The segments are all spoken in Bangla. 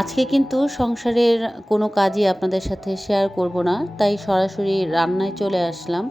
আজকে কিন্তু সংসারের কোনো কাজই আপনাদের সাথে শেয়ার করব না, তাই সরাসরি রান্নায় চলে আসলাম।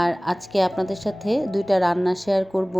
আর আজকে আপনাদের সাথে দুইটা রান্না শেয়ার করব।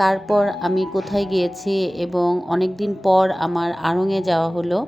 তারপর আমি কোথায় গিয়েছি এবং অনেক দিন পর আমার আড়ঙে যাওয়া হলো,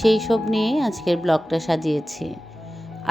সেই সব নিয়ে আজকের ব্লগটা সাজিয়েছি।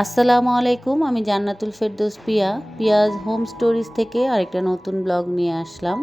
আসসালামু আলাইকুম, আমি জান্নাতুল ফেরদৌস পিয়া, পিয়াজ হোম স্টোরিজ থেকে আরেকটা নতুন ব্লগ নিয়ে আসলাম।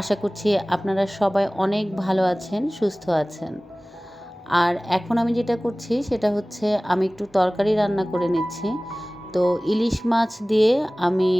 আশা করছি আপনারা সবাই অনেক ভালো আছেন, সুস্থ আছেন। আর এখন আমি যেটা করছি সেটা হচ্ছে আমি একটু তরকারি রান্না করে নিচ্ছি। তো ইলিশ মাছ দিয়ে আমি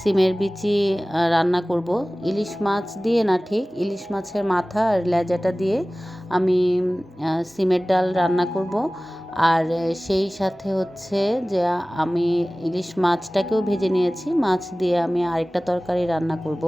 সিমের বিচি রান্না করব। ইলিশ মাছ দিয়ে না ঠিক, ইলিশ মাছের মাথা আর লেজাটা দিয়ে আমি সিমের ডাল রান্না করব। আর সেই সাথে হচ্ছে যে আমি ইলিশ মাছটাকেও ভেজে নিয়েছি, মাছ দিয়ে আমি আরেকটা তরকারি রান্না করব।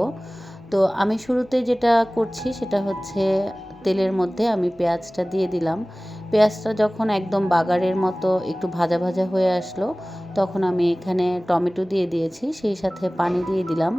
তো আমি শুরুতে যেটা করছি সেটা হচ্ছে তেলের মধ্যে আমি পেঁয়াজটা দিয়ে দিলাম। পেঁয়াজটা যখন একদম বাগারের মতো একটু ভাজা ভাজা হয়ে আসলো, তখন আমি এখানে টমেটো দিয়ে দিয়েছি, সেই সাথে পানি দিয়ে দিলাম।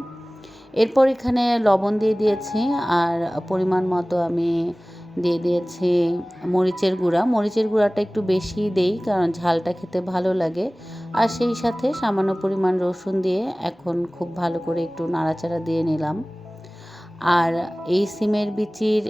এরপর এখানে লবণ দিয়ে দিয়েছি, আর পরিমাণ মতো আমি দিয়ে দিয়েছি মরিচের গুঁড়া। মরিচের গুঁড়াটা একটু বেশি দেই, কারণ ঝালটা খেতে ভালো লাগে। আর সেই সাথে সামান্য পরিমাণ রসুন দিয়ে এখন খুব ভালো করে একটু নাড়াচাড়া দিয়ে নিলাম। আর এই সিমের বিচির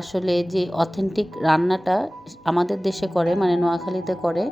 আসলে যে অথেন্টিক রান্নাটা আমাদের দেশে করে মানে নোয়াখালীতে করে,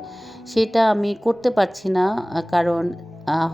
সেটা আমি করতে পারছি না, কারণ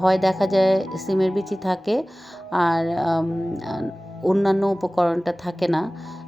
হয় দেখা যায় সিমের বিচি থাকে আর অন্যান্য উপকরণটা থাকে না।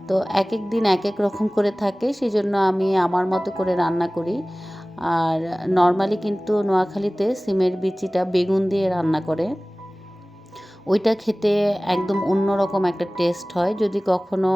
তো এক এক দিন এক এক রকম করে থাকে সেই জন্য আমি আমার মতো করে রান্না করি। আর নর্মালি কিন্তু নোয়াখালীতে সিমের বিচিটা বেগুন দিয়ে রান্না করে। ওইটা খেতে একদম অন্যরকম একটা টেস্ট হয়। যদি কখনো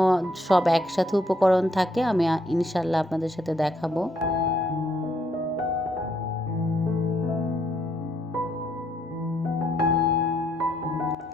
সব একসাথে উপকরণ থাকে, আমি ইনশাল্লাহ আপনাদের সাথে দেখাবো।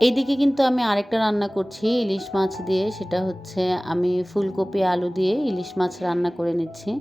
এইদিকে কিন্তু আমি আরেকটা রান্না করছি, ইলিশ মাছ দিয়ে। সেটা হচ্ছে আমি ফুলকপি, আলু দিয়ে ইলিশ মাছ রান্না করে নিচ্ছি।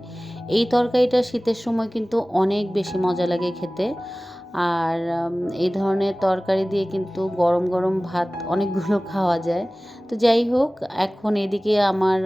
এই তরকারিটা শীতের সময় কিন্তু অনেক বেশি মজা লাগে খেতে। আর এই ধরনের তরকারি দিয়ে কিন্তু গরম গরম ভাত অনেকগুলো খাওয়া যায়। তো যাই হোক, এখন এদিকে আমার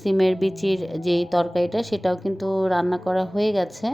সিমের বিচির যেই তরকারিটা সেটাও কিন্তু রান্না করা হয়ে গেছে।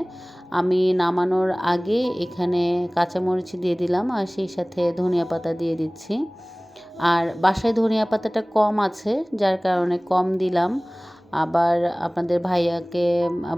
আমি নামানোর আগে এখানে কাঁচামরিচ দিয়ে দিলাম আর সেই সাথে ধনিয়া পাতা দিয়ে দিচ্ছি। আর বাসায় ধনিয়া পাতাটা কম আছে, যার কারণে কম দিলাম। আবার আপনাদের ভাইয়াকে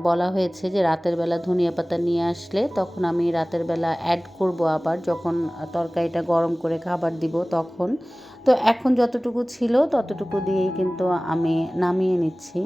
বলা হয়েছে যে রাতের বেলা ধনিয়া পাতা নিয়ে আসলে তখন আমি রাতের বেলা অ্যাড করব আবার যখন তরকারিটা গরম করে খাবার দিব তখন। তো এখন যতটুকু ছিল ততটুকু দিয়েই কিন্তু আমি নামিয়ে নিচ্ছি।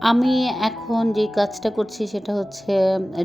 আমি এখন যে কাজটা করছি সেটা হচ্ছে,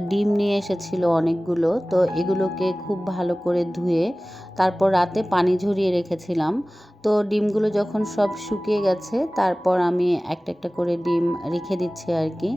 ডিম নিয়ে এসেছিল অনেকগুলো, তো এগুলোকে খুব ভালো করে ধুয়ে তারপর রাতে পানি ঝরিয়ে রেখেছিলাম। তো ডিমগুলো যখন সব শুকিয়ে গেছে, তারপর আমি একটা একটা করে ডিম রেখে দিচ্ছি আর কি।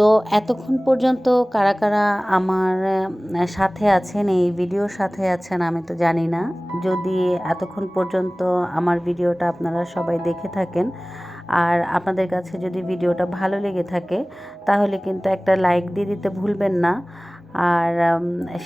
তো এতক্ষণ পর্যন্ত কারা কারা আমার সাথে আছেন, এই ভিডিওর সাথে আছেন আমি তো জানি না। যদি এতক্ষণ পর্যন্ত আমার ভিডিওটা আপনারা সবাই দেখে থাকেন, আর আপনাদের কাছে যদি ভিডিওটা ভালো লেগে থাকে, তাহলে কিন্তু একটা লাইক দিয়ে দিতে ভুলবেন না। আর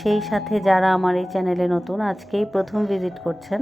সেই সাথে যারা আমার এই চ্যানেলে নতুন, আজকেই প্রথম ভিজিট করছেন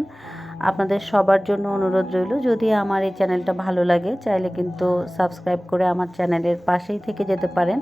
আপনাদের সবার জন্য অনুরোধ রইল, যদি আমার এই চ্যানেলটা ভালো লাগে, চাইলে কিন্তু সাবস্ক্রাইব করে আমার চ্যানেলের পাশেই থেকে যেতে পারেন।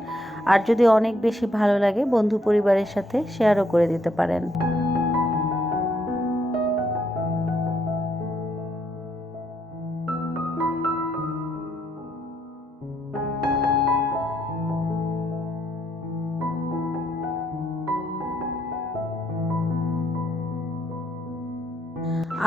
আর যদি অনেক বেশি ভালো লাগে, বন্ধু পরিবারের সাথে শেয়ারও করে দিতে পারেন।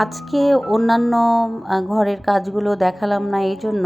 আজকে অন্যান্য ঘরের কাজগুলো দেখালাম না এই জন্য,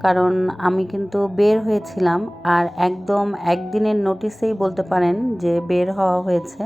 কারণ আমি কিন্তু বের হয়েছিলাম। আর একদম একদিনের নোটিসেই বলতে পারেন যে বের হওয়া হয়েছে।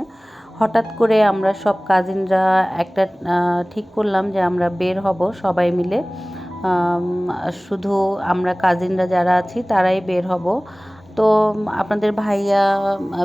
হঠাৎ করে আমরা সব কাজিনরা একটা ঠিক করলাম যে আমরা বের হব সবাই মিলে। শুধু আমরা কাজিনরা যারা আছি তারাই বের হব। তো, আপনাদের ভাইয়া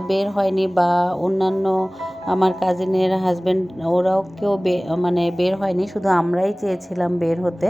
বের হয়নি বা অন্যান্য আমার কাজিনের হাজব্যান্ড ওরাও কেউ মানে বের হয়নি, শুধু আমরাই চেয়েছিলাম বের হতে।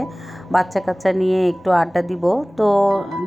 বাচ্চা কাচ্চা নিয়ে একটু আড্ডা দিব। তো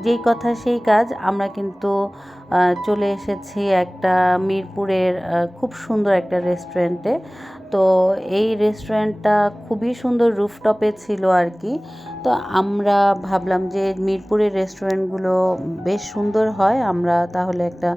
যেই কথা সেই কাজ, আমরা কিন্তু চলে এসেছি একটা মিরপুরের খুব সুন্দর একটা রেস্টুরেন্টে তো এই রেস্টুরেন্টটা খুবই সুন্দর রুফটপে ছিল আর কি। তো আমরা ভাবলাম যে মিরপুরের রেস্টুরেন্টগুলো বেশ সুন্দর হয়, আমরা তাহলে একটা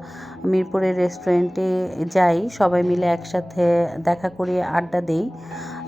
মিরপুরের রেস্টুরেন্টে যাই, সবাই মিলে একসাথে দেখা করি, আড্ডা দেই।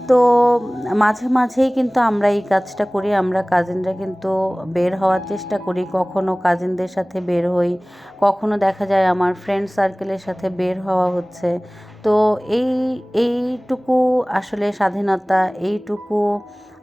তো মাঝে মাঝেই কিন্তু আমরা এই কাজটা করি, আমরা কাজিনরা কিন্তু বের হওয়ার চেষ্টা করি, কখনো কাজিনদের সাথে বের হই, কখনো দেখা যায় আমার ফ্রেন্ড সার্কেলের সাথে বের হওয়া হচ্ছে। তো এই, এইটুকু আসলে স্বাধীনতা, এইটুকু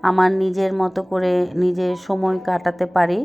আমার নিজের মতো করে নিজের সময় কাটাতে পারি।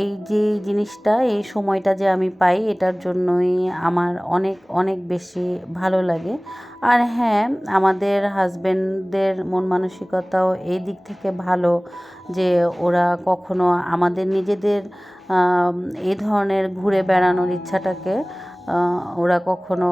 এই যে জিনিসটা, এই সময়টা যে আমি পাই, এটার জন্যই আমার অনেক অনেক বেশি ভালো লাগে। আর হ্যাঁ আমাদের হাজব্যান্ডদের মন মানসিকতাও এই দিক থেকে ভালো যে ওরা কখনো আমাদের নিজেদের এই ধরনের ঘুরে বেড়ানোর ইচ্ছাটাকে ওরা কখনো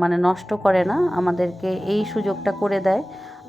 মানে নষ্ট করে না, আমাদেরকে এই সুযোগটা করে দেয়।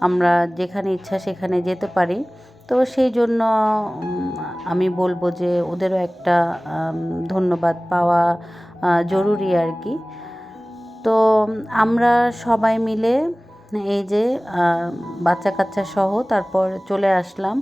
আমরা যেখানে ইচ্ছা সেখানে যেতে পারি। তো সেই জন্য আমি বলব যে ওদেরও একটা ধন্যবাদ পাওয়া জরুরি আর কি। তো, আমরা সবাই মিলে এই যে বাচ্চা কাচ্চা সহ তারপর চলে আসলাম।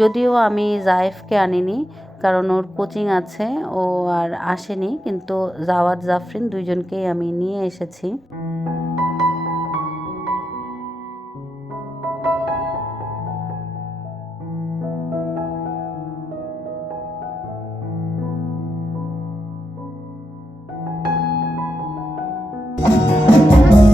যদিও আমি জায়েফকে আনিনি কারণ ওর কোচিং আছে ও আর আসেনি কিন্তু জাওয়াদ জাফরিন দুইজনকেই আমি নিয়ে এসেছি।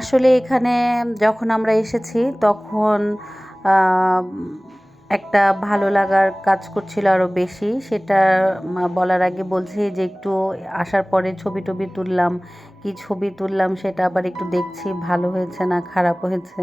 আসলে এখানে যখন আমরা এসেছি, তখন একটা ভালো লাগার কাজ করছিল আরও বেশি। সেটা বলার আগে বলছি যে একটু আসার পরে ছবি টবি তুললাম কি ছবি তুললাম সেটা আবার একটু দেখছি, ভালো হয়েছে না খারাপ হয়েছে,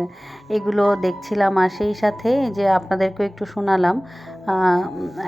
এগুলো দেখছিলাম। আর সেই সাথে যে আপনাদেরকেও একটু শোনালাম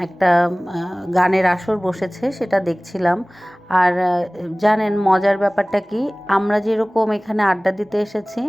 একটা গানের আসর বসেছে সেটা দেখছিলাম। আর জানেন মজার ব্যাপারটা কি? আমরা যেরকম এখানে আড্ডা দিতে এসেছি,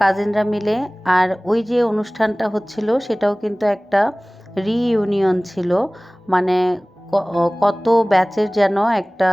কাজিনরা মিলে, আর ওই যে অনুষ্ঠানটা হচ্ছিল সেটাও কিন্তু একটা রিইউনিয়ন ছিল। মানে কত ব্যাচের যেন একটা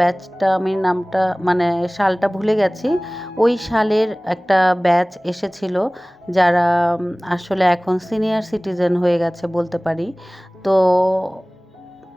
ব্যাচটা আমি নামটা মানে সালটা ভুলে গেছি। ওই সালের একটা ব্যাচ এসেছিল যারা আসলে এখন সিনিয়র সিটিজেন হয়ে গেছে বলতে পারি। তো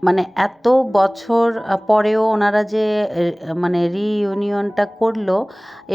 মানে এত বছর পরেও ওনারা যে মানে রিইউনিয়নটা করল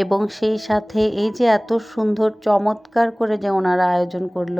এবং সেই সাথে এই যে এত সুন্দর, চমৎকার করে যে ওনারা আয়োজন করল,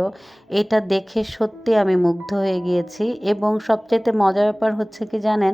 এটা দেখে সত্যি আমি মুগ্ধ হয়ে গিয়েছি এবং সবচেয়ে মজার ব্যাপার হচ্ছে কি জানেন,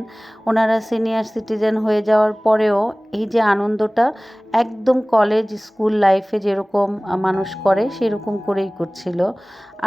ওনারা সিনিয়র সিটিজেন হয়ে যাওয়ার পরেও এই যে আনন্দটা একদম কলেজ স্কুল লাইফে যেরকম মানুষ করে সেরকম করেই করছিল।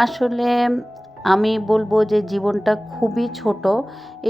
আসলে আমি বলব যে জীবনটা খুবই ছোট।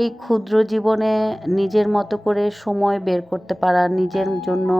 এই ক্ষুদ্র জীবনে নিজের মতো করে সময় বের করতে পারা, নিজের জন্য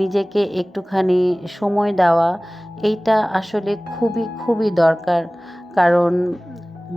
নিজেকে একটুখানি সময় দেওয়া, এইটা আসলে খুবই খুবই দরকার। কারণ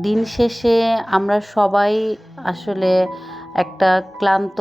দিন শেষে আমরা সবাই আসলে একটা ক্লান্ত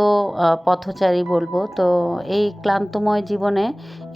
পথচারী বলব। তো এই ক্লান্তময় জীবনে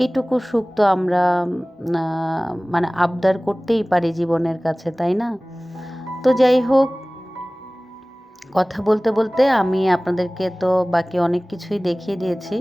এইটুকু সুখ তো আমরা মানে আবদার করতেই পারি জীবনের কাছে, তাই না? তো যাই হোক, কথা বলতে বলতে আমি আপনাদেরকে তো বাকি অনেক কিছুই দেখিয়ে দিয়েছি।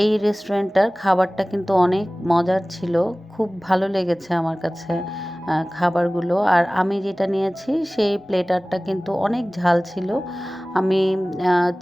এই রেস্টুরেন্টটার খাবারটা কিন্তু অনেক মজার ছিল, খুব ভালো লেগেছে আমার কাছে খাবারগুলো। আর আমি যেটা নিয়েছি সেই প্লেটারটা কিন্তু অনেক ঝাল ছিল। আমি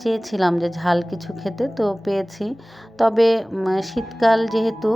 চেয়েছিলাম যে ঝাল কিছু খেতে, তো পেয়েছি। তবে শীতকাল যেহেতু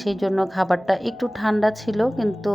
সেই জন্য খাবারটা একটু ঠান্ডা ছিল, কিন্তু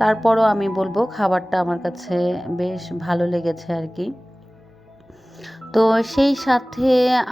তারপরও আমি বলব খাবারটা আমার কাছে বেশ ভালো লেগেছে আর কি। তো সেই সাথে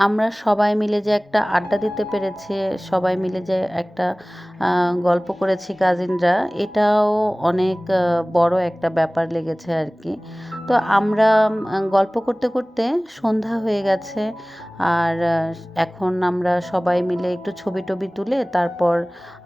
আমরা সবাই মিলে যে একটা আড্ডা দিতে পেরেছে, সবাই মিলে যে একটা গল্প করেছি কাজিনরা এটাও অনেক বড় একটা ব্যাপার লেগেছে আর কি তো আমরা গল্প করতে করতে সন্ধ্যা হয়ে গেছে, আর এখন আমরা সবাই মিলে একটু ছবি টবি তুলে তারপর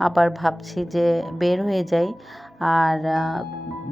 আবার ভাবছি যে বের হয়ে যাই। আর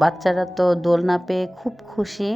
বাচ্চারা তো দোলনা পেয়ে খুব খুশি।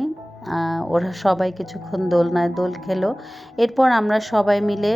ওরা সবাই কিছুক্ষণ দোলনায় দোল খেলো। এরপর আমরা সবাই মিলে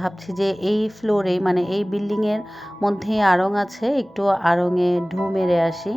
ভাবছি যে এই ফ্লোরে মানে এই বিল্ডিংয়ের মধ্যেই আড়ং আছে, একটু আড়ংয়ে ঢু মেরে আসি।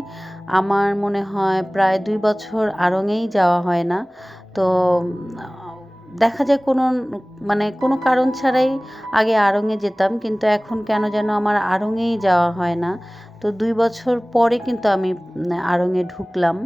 আমার মনে হয় প্রায় দুই বছর আড়ংয়েই যাওয়া হয় না। তো, দেখা যায় কোনো মানে কোনো কারণ ছাড়াই আগে আড়ংয়ে যেতাম, কিন্তু এখন কেন যেন আমার আড়ংয়েই যাওয়া হয় না। তো দুই বছর পরে কিন্তু আমি আড়ংয়ে ঢুকলাম।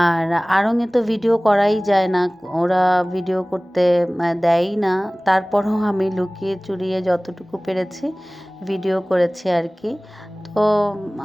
আর আড়ংয়ে তো ভিডিও করাই যায় না, ওরা ভিডিও করতে দেয়ই না। তারপরেও আমি লুকিয়ে চুরিয়ে যতটুকু পেরেছি ভিডিও করেছি আর কি। তো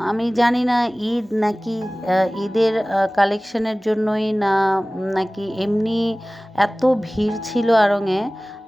আমি জানি না ঈদ নাকি ঈদের কালেকশনের জন্যই না, নাকি এমনি এত ভিড় ছিল আড়ংয়ে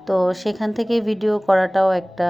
তো সেখান থেকে ভিডিও করাটাও একটা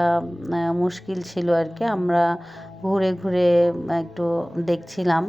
মুশকিল ছিল আর কি। আমরা ঘুরে ঘুরে একটু দেখছিলাম।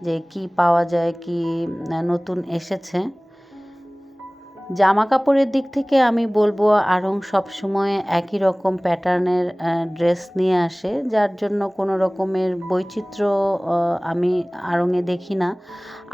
যে কি পাওয়া যায় কি নতুন এসেছে। জামা কাপড়ের দিক থেকে আমি বলব আড়ং সবসময় একই রকম প্যাটার্নের ড্রেস নিয়ে আসে, যার জন্য কোনো রকমের বৈচিত্র্য আমি আড়ংয়ে দেখি না।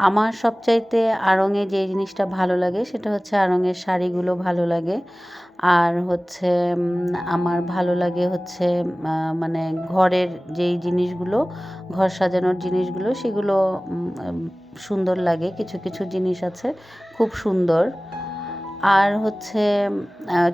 আমার সবচাইতে আড়ংয়ে যে জিনিসটা ভালো লাগে, সেটা হচ্ছে আড়ংয়ের শাড়িগুলো ভালো লাগে। আর হচ্ছে আমার ভালো লাগে হচ্ছে মানে ঘরের যেই জিনিসগুলো, ঘর সাজানোর জিনিসগুলো, সেগুলো সুন্দর লাগে। কিছু কিছু জিনিস আছে খুব সুন্দর। আর হচ্ছে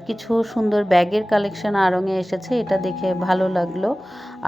কিছু সুন্দর ব্যাগের কালেকশন আরঙে এসেছে, এটা দেখে ভালো লাগল।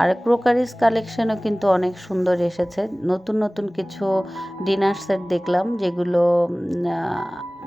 আর ক্রোকারিস কালেকশনও কিন্তু অনেক সুন্দর এসেছে। নতুন নতুন কিছু ডিনার সেট দেখলাম, যেগুলো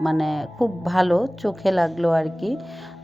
মানে খুব ভালো, চোখে লাগল আর কি।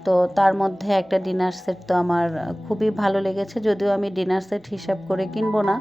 তো তার মধ্যে একটা ডিনার সেট তো আমার খুবই ভালো লেগেছে, যদিও আমি ডিনার সেট হিসাব করে কিনবো না।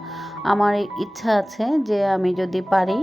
আমার ইচ্ছা আছে যে আমি যদি পারি,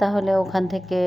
তাহলে ওখান থেকে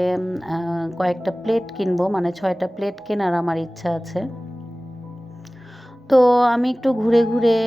কয়েকটা প্লেট কিনবো মানে ছয়টা প্লেট কেনার আমার ইচ্ছা আছে। তো আমি একটু ঘুরে ঘুরে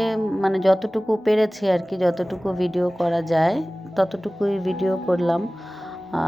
মানে যতটুকু পেরেছি আর কি, যতটুকু ভিডিও করা যায়, ততটুকুই ভিডিও করলাম।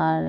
আর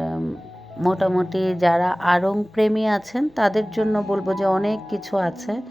মোটামুটি যারা আড়ং প্রেমী আছেন, তাদের জন্য বলব যে অনেক কিছু আছে।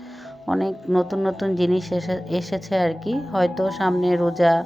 অনেক নতুন নতুন জিনিস এসে, এসেছে আর কি। হয়তো সামনে রোজা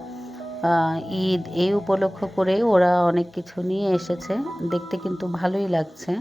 ঈদ এই উপলক্ষ করে ওরা অনেক কিছু নিয়ে এসেছে। দেখতে কিন্তু ভালোই লাগছে।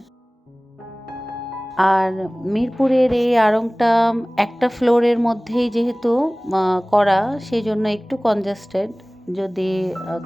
আর মিরপুরের এই আড়ংটা একটা ফ্লোরের মধ্যেই যেহেতু করা, সেই জন্য একটু কনজাস্টেড। যদি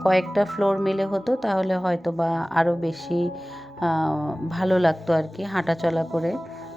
কয়েকটা ফ্লোর মিলে হতো, তাহলে হয়তো বা আরও বেশি ভালো লাগতো আর কি হাঁটাচলা করে।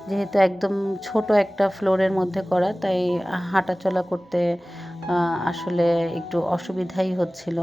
যেহেতু একদম ছোট একটা ফ্লোরের মধ্যে করা, তাই হাঁটাচলা করতে আসলে একটু অসুবিধাই হচ্ছিল।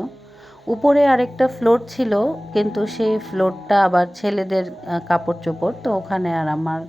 উপরে আরেকটা ফ্লোর ছিল, কিন্তু সেই ফ্লোরটা আবার ছেলেদের কাপড় চোপড়, তো ওখানে আর আমার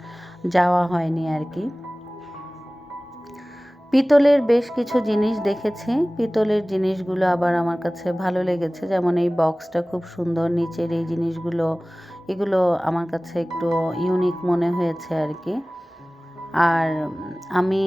যাওয়া হয়নি আর কি। পিতলের বেশ কিছু জিনিস দেখেছি। পিতলের জিনিসগুলো আবার আমার কাছে ভালো লেগেছে। যেমন এই বক্সটা খুব সুন্দর, নিচের এই জিনিসগুলো, এগুলো আমার কাছে একটু ইউনিক মনে হয়েছে আর কি। আর আমি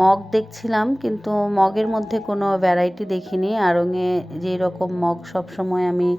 মগ দেখছিলাম, কিন্তু মগের মধ্যে কোনো ভ্যারাইটি দেখিনি। আড়ংয়ে যেই রকম মগ সবসময় আমি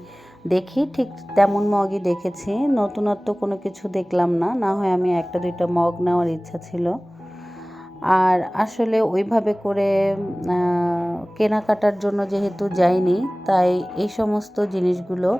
দেখি, ঠিক তেমন মগই দেখেছি। নতুনত্ব কোনো কিছু দেখলাম না। না হয় আমি একটা দুইটা মগ নেওয়ার ইচ্ছা ছিল। আর আসলে ওইভাবে করে কেনাকাটার জন্য যেহেতু যাইনি, তাই এই সমস্ত জিনিসগুলো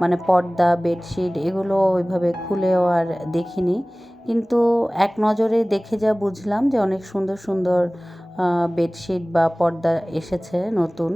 মানে পর্দা, বেডশিট, এগুলো ওইভাবে খুলেও আর দেখিনি। কিন্তু এক নজরে দেখে যা বুঝলাম যে অনেক সুন্দর সুন্দর বেডশিট বা পর্দা এসেছে নতুন।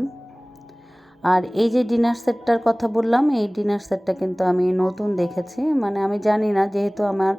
আর এই যে ডিনার সেটটার কথা বললাম, এই ডিনার সেটটা কিন্তু আমি নতুন দেখেছি। মানে আমি জানি না, যেহেতু আমার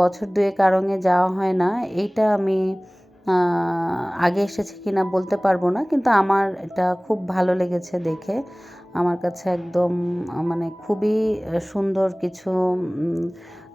বছর দুয়েক আড়ঙে যাওয়া হয় না। এইটা আমি আগে এসেছে কি না বলতে পারব না, কিন্তু আমার এটা খুব ভালো লেগেছে দেখে। আমার কাছে একদম মানে খুবই সুন্দর কিছু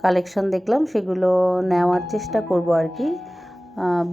কালেকশন দেখলাম, সেগুলো নেওয়ার চেষ্টা করব আর কি।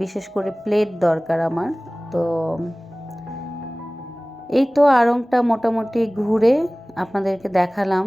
বিশেষ করে প্লেট দরকার আমার। তো, এই তো আড়ংটা মোটামুটি ঘুরে আপনাদেরকে দেখালাম।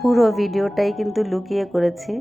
পুরো ভিডিওটাই কিন্তু লুকিয়ে করেছি।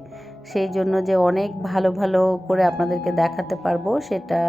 সেই জন্য যে অনেক ভালো ভালো করে আপনাদেরকে দেখাতে পারব, সেটা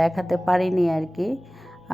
দেখাতে পারিনি আর কি।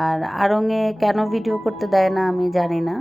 আর আড়ংয়ে কেন ভিডিও করতে দেয় না আমি জানি না।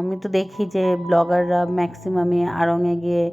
আমি তো দেখি যে ব্লগাররা ম্যাক্সিমামই আড়ংয়ে গিয়ে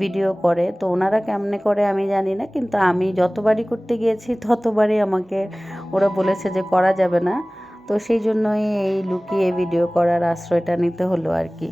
ভিডিও করে, তো ওনারা কেমনে করে আমি জানি না, কিন্তু আমি যতবারই করতে গিয়েছি ততবারই আমাকে, ওরা বলেছে যে করা যাবে না। তো সেই জন্যই এই লুকিয়ে ভিডিও করার আশ্রয়টা নিতে হলো আর কি।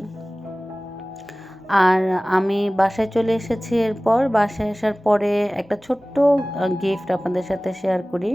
আর আমি বাসায় চলে এসেছি এরপর। বাসায় আসার পরে একটা ছোট্ট গিফট আপনাদের সাথে শেয়ার করি।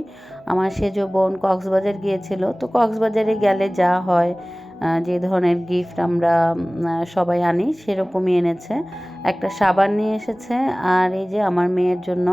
আমার সেজো বোন কক্সবাজার গিয়েছিল। তো কক্সবাজারে গেলে যা হয় যে ধরনের গিফট আমরা সবাই আনি, সেরকমই এনেছে। একটা সাবান নিয়ে এসেছে আর এই যে আমার মেয়ের জন্য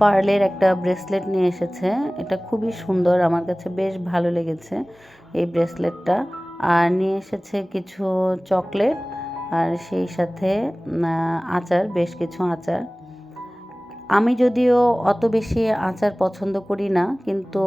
পার্লের একটা ব্রেসলেট নিয়ে এসেছে। এটা খুবই সুন্দর, আমার কাছে বেশ ভালো লেগেছে এই ব্রেসলেটটা আর নিয়ে এসেছে কিছু চকলেট আর সেই সাথে আচার, বেশ কিছু আচার। আমি যদিও অত বেশি আচার পছন্দ করি না, কিন্তু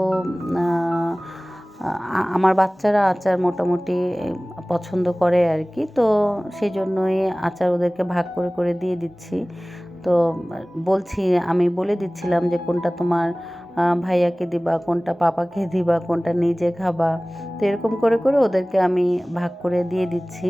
আমার বাচ্চারা আচার মোটামুটি পছন্দ করে আর কি। তো সেই জন্যই আচার ওদেরকে ভাগ করে করে দিয়ে দিচ্ছি। তো বলছি, আমি বলে দিচ্ছিলাম যে কোনটা তোমার ভাইয়াকে দিবা, কোনটা পাপাকে দিবা, কোনটা নিজে খাবা। তো এরকম করে করে ওদেরকে আমি ভাগ করে দিয়ে দিচ্ছি।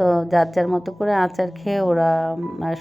তো যার যার মতো করে আচার খেয়ে ওরা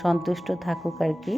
সন্তুষ্ট থাকুক আর কি।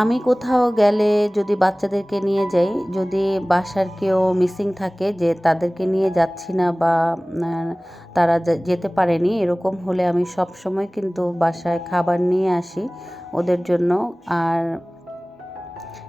আমি কোথাও গেলে যদি বাচ্চাদেরকে নিয়ে যাই, যদি বাসার কেউ মিসিং থাকে যে তাদেরকে নিয়ে যাচ্ছি না বা তারা যেতে পারেনি, এরকম হলে আমি সব সময় কিন্তু বাসায় খাবার নিয়ে আসি ওদের জন্য। আর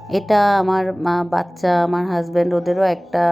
এটা আমার মা, বাচ্চা, আমার হাজব্যান্ড ওদেরও একটা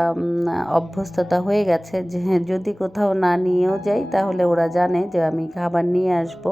অভ্যস্ততা হয়ে গেছে যে যদি কোথাও না নিয়েও যাই তাহলে ওরা জানে যে আমি খাবার নিয়ে আসব।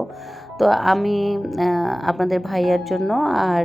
তো আমি আপনাদের ভাইয়ার জন্য আর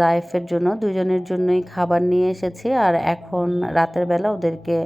জায়েফের জন্য দুজনের জন্যই খাবার নিয়ে এসেছি আর এখন রাতের বেলা ওদেরকে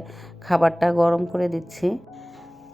খাবারটা গরম করে দিচ্ছি।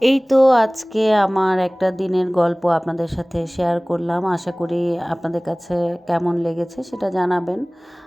এই তো আজকে আমার একটা দিনের গল্প আপনাদের সাথে শেয়ার করলাম। আশা করি আপনাদের কাছে কেমন লেগেছে সেটা জানাবেন।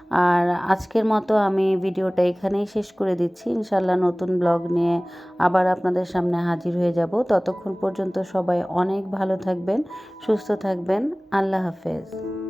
আর আজকের মতো আমি ভিডিওটা এখানেই শেষ করে দিচ্ছি। ইনশাল্লাহ নতুন ব্লগ নিয়ে আবার আপনাদের সামনে হাজির হয়ে যাব। ততক্ষণ পর্যন্ত সবাই অনেক ভালো থাকবেন, সুস্থ থাকবেন। আল্লাহ হাফেজ।